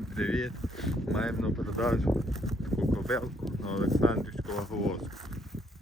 Всім привіт! Маємо на продажу таку кобилку на Олександрівську ваговозку.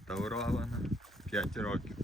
Таврована 5 років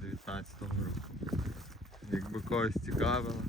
19-го року. Якби когось цікавило,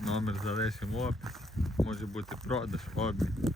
номер залишимо в описі. Може бути продаж, обмін.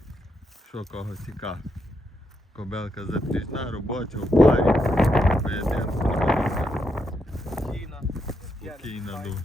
Що кого цікавить. Кобилка запріжна, робоча, в парі, поєдинку, спокійна дуже.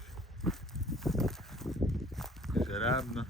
Жеребна.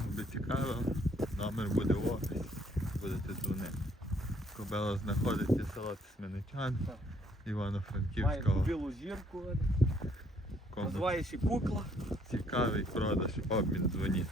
Що кого номер буде в описі. Будете дзвонити. Кобела знаходиться село Тисменичан. Івано-Франківського. білу зірку, називається кукла. цікавий продаж, обмін дзвоніть.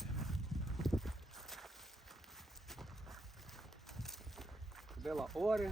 Била Орі.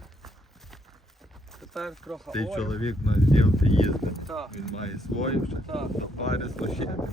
Тепер трохи Цей Орі. чоловік на зділці їздить. Так, Він має свою вже. так. До пари з лошадьми.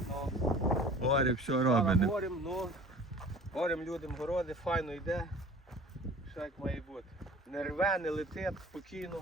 Орі все робить. орім, ну, орім людям городи, файно йде. Що як має бути. Не рве, не летить, спокійно.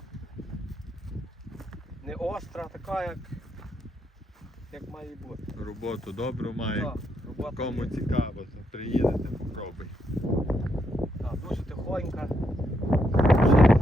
Не остра, така, як, як має бути. Роботу добру має. Так, Кому цікаво, приїдете, попробуй. Так, дуже тихонька, дуже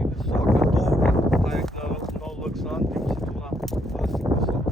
і висока, довга, так як на, на Олександрівці, то вона досить висока.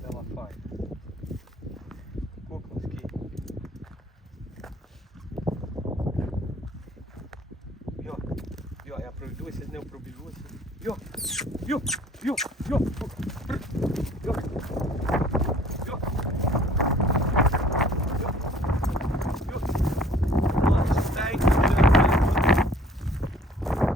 Дела файна. Кукловський. Йо, йо, я пройдуся, з ним пробіжуся. Йо, йо, йо, йо, йо, йо.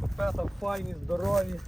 Копета файні, здорові.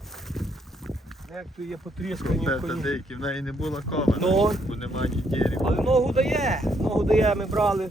Тут є потріскані в деякі, в неї не було кована, Ну. бо нема ні дірів. Але ногу дає. Ногу дає, ми брали.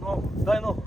Ногу, дай ногу.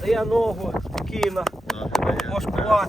Дає ногу, спокійно. Ноги дає,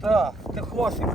Так, ти хвостик.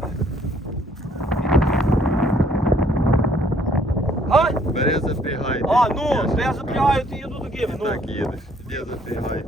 А? Бери запрягай. А, ну, я запрягаю, ти їду до Києва. Ну. Так їдеш. Іди запрягай.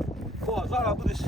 О, зараз будеш.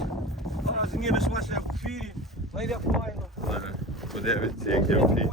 Зараз знімеш вас в ефірі. Найде файно. Зараз подивиться, як я вмію.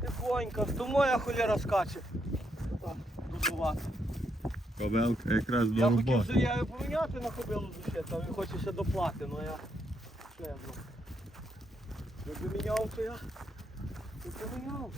Тихонько. То моя холєра скаче. Так, додувати. Кобелка якраз до Я хотів роботи. заяву поміняти на кобилу ще, там він хоче ще доплати, але я. Що я зроблю? Якби міняв, то я. То поміняв.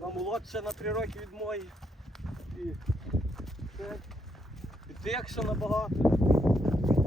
На молодше на три роки від моєї. І це. І текше набагато.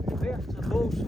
І текше довше.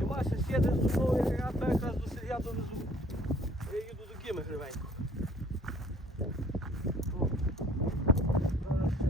І Вася сіде з мною, я то якраз до Сергія довезу. Я їду до Кіми гривенько. О, зараз ще.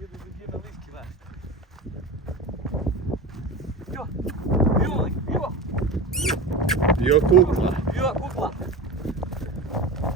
Їду до Кіми листки вести. Йо, йо, йо, Йо кукла. йо, кукла.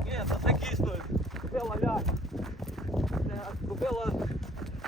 Ні, це це дійсно купила ляг. Купила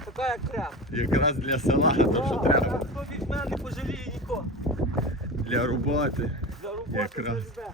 така, як треба. Якраз для села, то що треба. Хто візьме, не пожаліє нікого. Для роботи. Для роботи Якраз. заживе.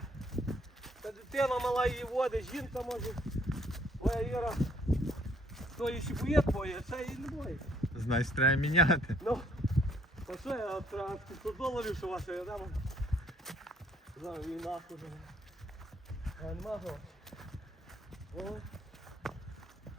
Та дитина мала її водить, жінка може. Моя Іра. То її ще боє твоє, це її не боїться. Значить треба міняти. Ну, а що я от, 500 доларів, що ваша я дам? Зараз війна куди. А нема грошей. О,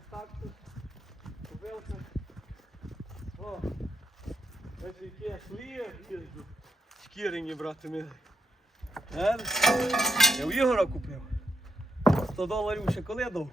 так тут. Купився. О, ось які я шлі. Шкірені, брати милий. Е? Я в Ігора купив. 100 доларів ще коли дав.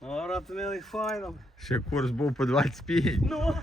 А, брати милий, файно. Ще курс був по 25, Ну,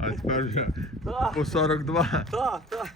а тепер вже так. по 42. Так, так.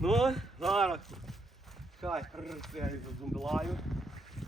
Ну, зараз. Чай, я її зазумблаю.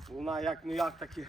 Вона як не як таки.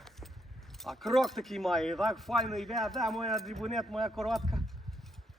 А крок такий має, так файно йде, де моя дрібунет, моя коротка.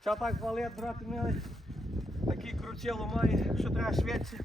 Ча так валет, брати мили. Такий кручело має, що треба швидше.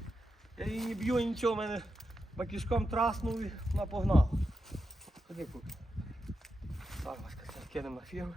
Я її не б'ю, нічого, мене бакішком траснув і вона погнала. Ходи куп. Так, Васька, кинемо на фіру.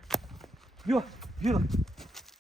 Йо, Віра,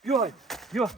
йой, йо.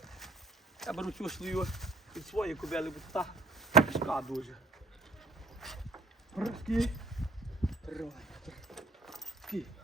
Я беру цю шлію від своєї кобили, бо та тяжка дуже. Прыски. Тривай.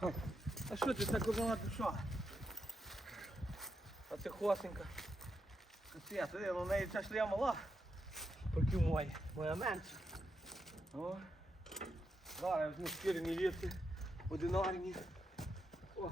А. Що ти так одна душа? А це хвостенька. Капець, ну, неї ця шлема мала. Поки моя. Моя менша. О. Зараз візьму шкіряні вітки. Одинарні. О.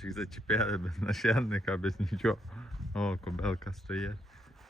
Орчик зачепили без нашельника, без нічого. О, кобелка стоїть.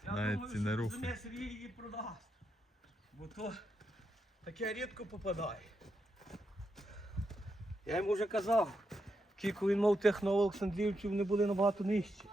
Я Навіть думаю, ці не що зиме Сергій її продасть. Бо то таке рідко попадає. Я йому вже казав, кілько він мав тих новоолександрівців, вони були набагато нижчі.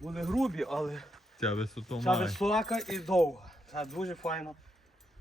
Були грубі, але Ця висоту ця має. висока і довга. Це дуже файна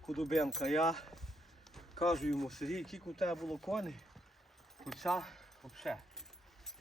худобенка. Я кажу йому, Сергій, кілько у тебе було коней, то ця взагалі.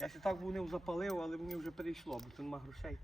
Я ще так був не запалив, але мені вже перейшло, бо тут нема грошей.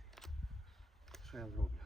Що я зроблю?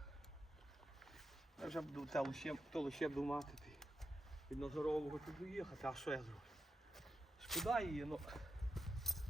Я вже буду те лише, то лише буду мати ти. Від Назарового туди їхати, а що я зроблю? Шкода її, ну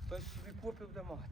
хтось собі купив де мати.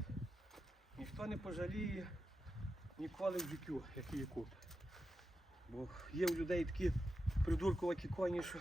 Ніхто не пожаліє ніколи в життю, як її купить. Бо є у людей такі придуркуваті коні, що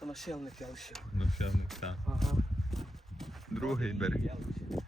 то нашельники лише. Ну все, так. Ага. Другий бери. Я лише.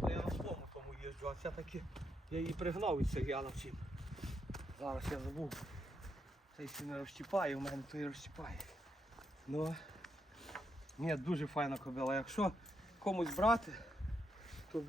То я на своєму тому їжджу, а це таки я її пригнав від цих я навчив. Зараз я забув. Цей ще не розчіпає, у мене той розчіпає. Ну, ні, дуже файна кобила. Якщо комусь брати, то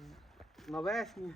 навесні,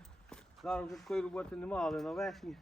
зараз вже такої роботи немає, але навесні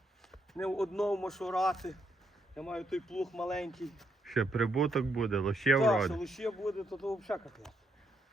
не в одному орати. Я маю той плуг маленький. Ще прибуток буде, лоще Так, вроде. що лише буде, то то взагалі капець.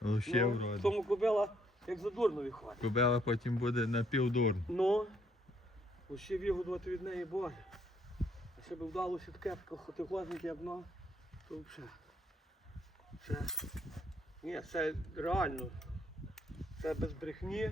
Лоще Ну, вроде. тому кобила як задурно виходить. Кобела потім буде на півдурн. Ну, ще вигодувати від неї Боже. А ще би вдалося таке хотихозники, як ну, то взагалі. Це, ні, це реально. Це без брехні,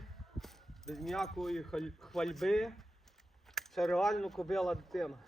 без ніякої хвальби. Це реально кобила дитина.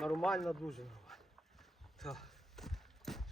Нормальна, дуже нормальна. Так.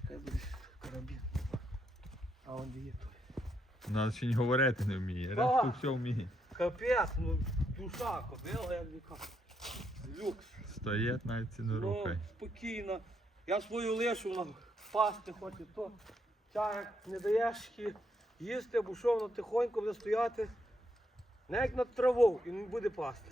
Чекай буде карабін. А он є той. Вона ще й говорити не вміє. Решту все вміє. Капець, ну душа кобила, як яка. Люкс. Стоїть, навіть ці не Ну, рухай. спокійно. Я свою лишу вона пасти хоче, то як не даєш їй їсти, бо що воно тихонько буде стояти. Не як над травою і не буде пасти.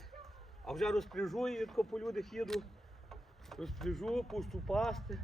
А вже розпряжу її, тако по людях їду. Розпряжу, пусту пасти.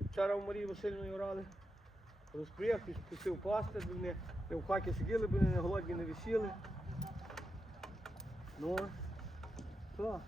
Вчора в Марії Васильівної орали. Розпряг, і пустив пасти, вони в хаті сиділи, бо вони не голодні не висіли. Ну, так.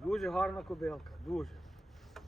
Дуже гарна кобилка, дуже.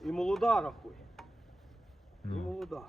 І молода рахуй. І Ну, молода.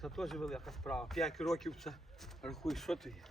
Це теж велика справа. П'ять років це рахуй, що ти є?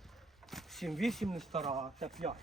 Сім-вісім не стара, а це п'ять.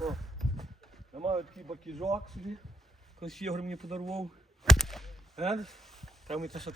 О, я маю такий бакіжок собі. Колись Ігор мені подарував. Видиш? Треба мені це ще.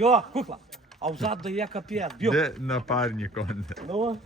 Йо, кукла! А взад дає капець. Б'ю. Де напарник он? Ну,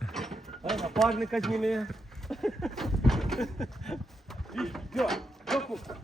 а, напарника зніми. Йо, йо, кукла.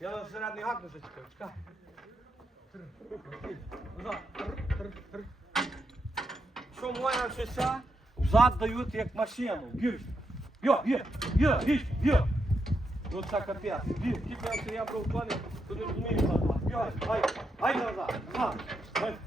Я середній гак не зачекаю, чекай. Назад. Що моя шося, взад дають як машину. Б'ють. Йо, є, є, є, є. Ну це капець. Б'ють. Тільки я я брав то не розумію назад. Йо, ай, ай назад.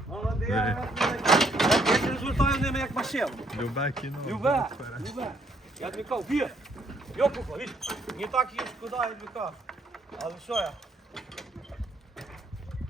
Молодець. Я не розвертаю ними як машину. Любе кіно. Любе, любе. Я тобі кажу, б'є. Йо, кукла, віч. Не так їй шкода, я тобі. Але що я?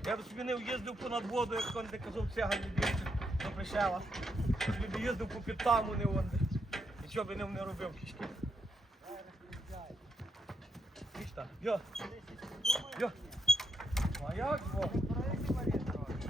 Я б собі не в'їздив понад воду, як он де казав цеган не бігти до Пришева. Собі б їздив по підтаму не онде. Нічого би не робив кішки. Так, йо. Йо. А як во?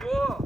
Йо.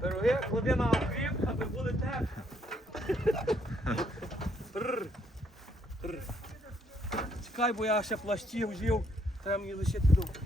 Дорогі, клади на окріп, аби були. Тррр. Чекай, бо я ще плащів жив, треба мені лишити тут.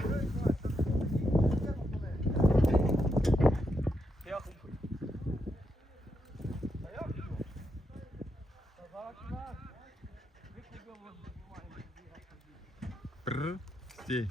Р. Стій.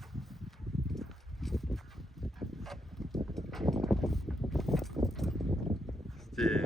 Стій.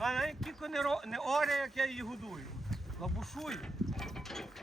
Мене тільки не, ро... не оре, як я її годую. Лабушую.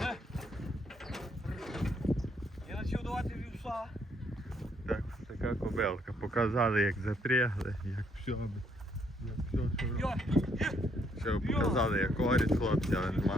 Е. Я почав давати вівса. Так, така кобелка. Показали, як затрягли, як все. Ще показали, як орять хлопці, але нема,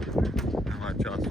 нема часу.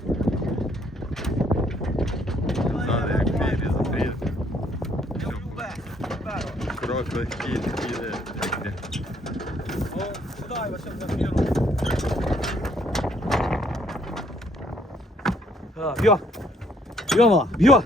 Показали, як фірі. Я. Любе. Крок легкий, їде, як. О, куди Василь Захміру? А, б'є. Мала, б'є.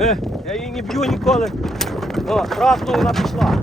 Е, я її не б'ю ніколи. О, красну вона пішла.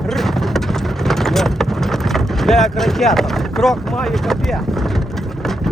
Як ракета. Крок має капець.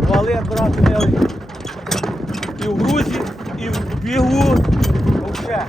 Валет, брати, мили. І в грузі, і в бігу. Вообще.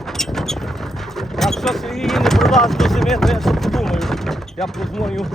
Якщо Сергій її не продасть до зими, то я ще подумаю. Я позвоню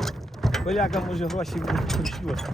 колегам, може гроші пришлють.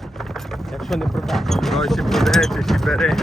Якщо не продасть. Гроші подачиш і бери.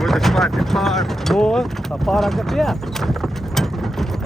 Будеш мати пар. Ну, а пара капець.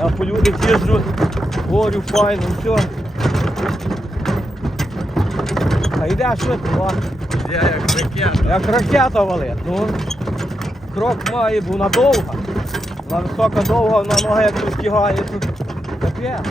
Я по людях їжджу, говорю файно, все. А йде швидко? Я як ракета. як ракета валить. Ну, крок має, бо вона довга. Вона висока довга, вона нога як вистигає тут. Капець.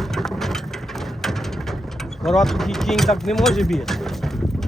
Короткий кінь так не може бігти.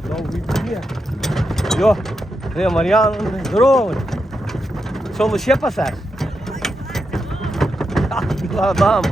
Довгий б'є. Йо, де Мар'яна, здорово. Що, лише пасеш? Ха, Дам.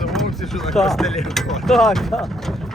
Замовці, що на костелі. Так, так.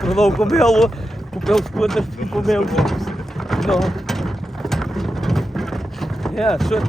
Продав кобилу, купив скутер і помив. Ну. Є, що ти?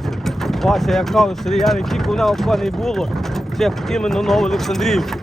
Вася, я кажу, Сергій, тільки вона око не було, це іменно Новий Олександрівський.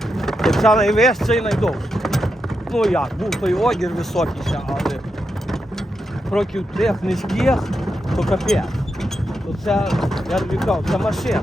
І Це найвища і найдовша. Ну як, був той одір високий ще, але років тих низьких, то капець. То це, я тобі кажу, це машина.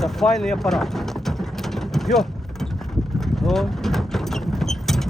Це файний апарат. Йо. Ну.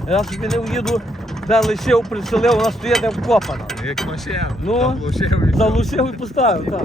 Я собі не в'їду, де лишив, приселив, вона стоїть як вкопана. Як машина. Ну, заглушив і. Заглушив і поставив, так.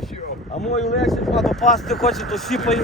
А мою Лесі треба пасти хоче, то сіпає.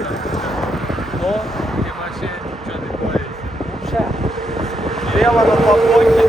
Ну, І машині нічого не боїться. ще. Лева на балконі,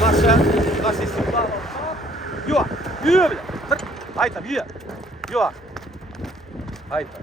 наша, наша сіплава. Йо, є, бля. Ай там, є. Йо. Ай там.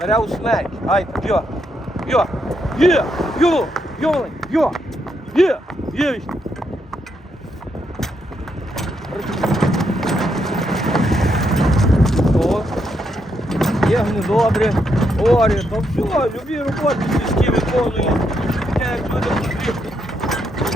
Бере у смерть. Ай там, йо. Йо. Є. Йо. Йо. Йо. Є. Є. О. Ягни добре, орі, то все, любі роботи сільські виконує. Я як люди потрібні.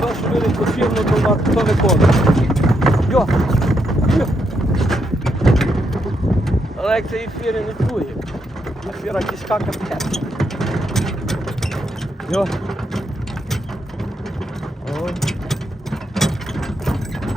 То, що люди потрібно, то на то виконує. Йо! Йо! Але як це ефіри не чує. Ефіра кишка капець. Йо! О.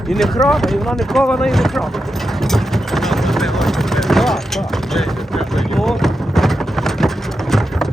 І не храма, і вона не кована, і не храма. Так, так.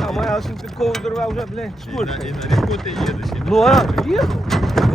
А моя ось підкову дорве вже, блядь, І і на ріку ти їдеш. Ну а, їхав.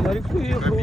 На ріку їхав.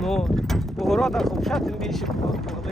Ну, по городах взагалі тим більше по по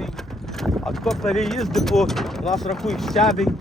А хто переїзди, по у нас рахують щебень,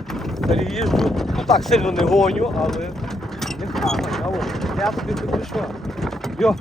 переїжджу. Ну так сильно не гоню, але не хама, а от. Я собі тут пішов. Йо.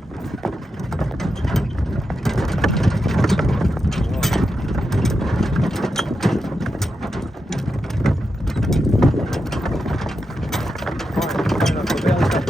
Файна кобилка.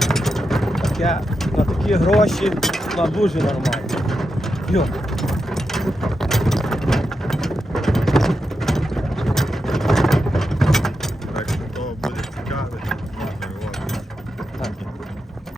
Таке, на такі гроші, на дуже нормально. Йо.